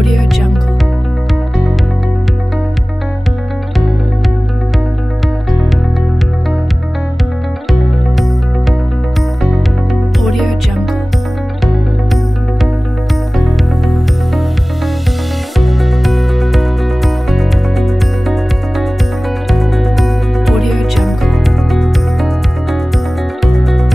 Audio Jungle.